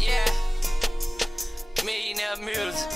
Yeah. Millionaire music.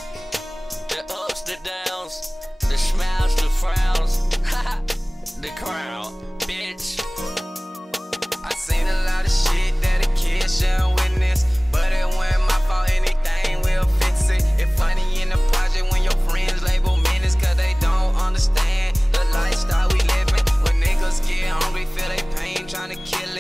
The ups, the downs, the smiles, the frowns. the crown,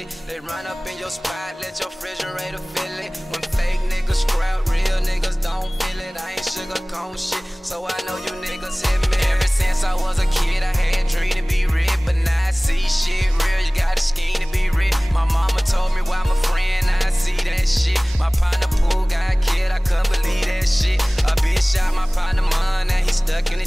it. They run up in your spot, let your refrigerator fill it. When fake niggas scrap, real niggas don't feel it. I ain't sugarcoat shit, so I know you niggas hit me. Ever since I was a kid, I had a dream to be rich, but now I see shit real. You got a scheme to be rich. My mama told me why my friend, I see that shit. My partner pool got killed, I couldn't believe that shit. A bitch shot my partner, man, now he stuck in the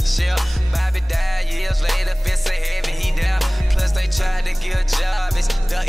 jail. Bobby died years later, fist so heavy, he down. Plus they tried to get a job, it's the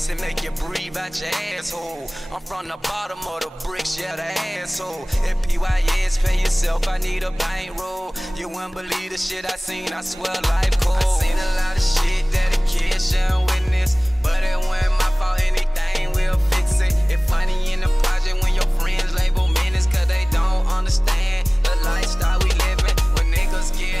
make you breathe out your asshole. I'm from the bottom of the bricks, yeah, the asshole. If PYS, pay yourself, I need a bankroll. You wouldn't believe the shit I seen, I swear life cold. I seen a lot of shit that a kid shouldn't witness. But it wasn't my fault, anything will fix it. It's funny in the project when your friends label menace, cause they don't understand the lifestyle we living. When niggas get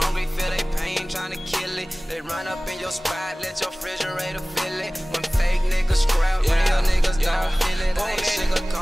hungry, feel they pain, trying to kill it. They run up in your spot, let your refrigerator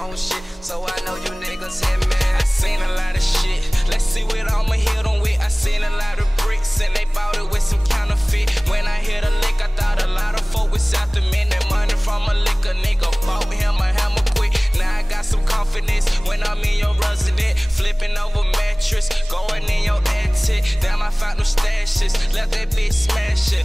Sugarcoat shit, so I know you niggas hit me. I seen a lot of shit. Let's see what I'ma hit them with. I seen a lot of bricks and they bought it with some counterfeit. When I hit a lick, I thought a lot of folk was out after me. That money from a liquor nigga bought him a hammer quick. Now I got some confidence when I'm in your resident. Flipping over mattress, going in your attic. Damn, I found them stashes. Left that bitch smashing.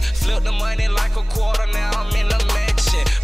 Flip the money like a quarter, now I'm in the.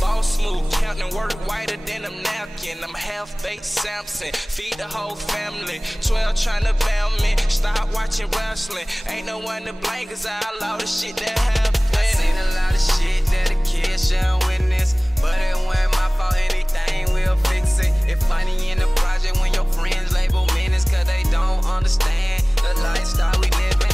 Ball smooth, counting work whiter than a napkin. I'm half baked Samson, feed the whole family. 12 trying to bound me, stop watching wrestling. Ain't no one to blame, cause I allow the shit that happened. I seen a lot of shit that a kid shouldn't witness. But it wasn't my fault, anything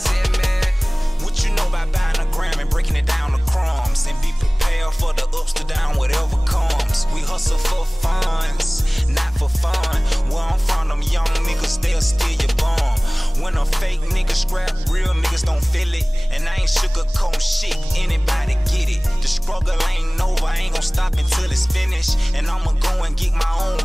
niggas hit. What you know about buying a gram and breaking it down to crumbs and be prepared for the ups to down, whatever comes. We hustle for funds, not for fun. Where I'm from, them young niggas, they'll steal your bum. When a fake nigga scrap, real niggas don't feel it. And I ain't sugarcoat shit, anybody get it. The struggle ain't over, I ain't gon' stop until it's finished. And I'ma go and get my own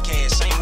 cash, ain't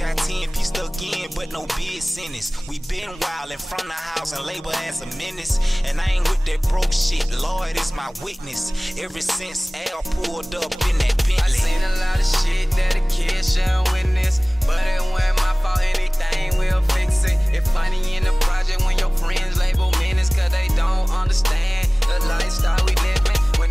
got 10 pieced again, but no bid sentence. We been wild in front of house and labor as a menace. And I ain't with that broke shit, Lord is my witness. Ever since Al pulled up in that I seen a lot of shit that a kid shouldn't witness. But it wasn't my fault, anything will fix it. It's funny in the project when your friends label menace, cause they don't understand the lifestyle we living. When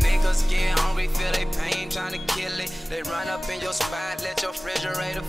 niggas get hungry, feel they pain, trying to kill it. They run up in your spot, let your refrigerator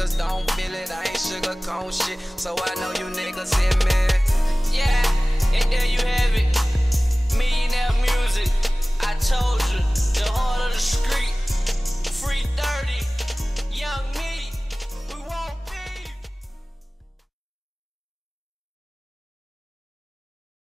niggas don't feel it. I ain't sugarcoat shit, so I know you niggas hit me. Yeah, and then